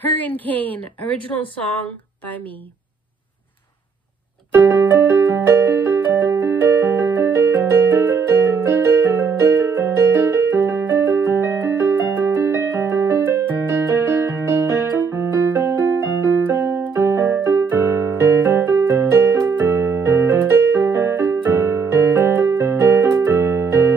Hurricane, original song by me.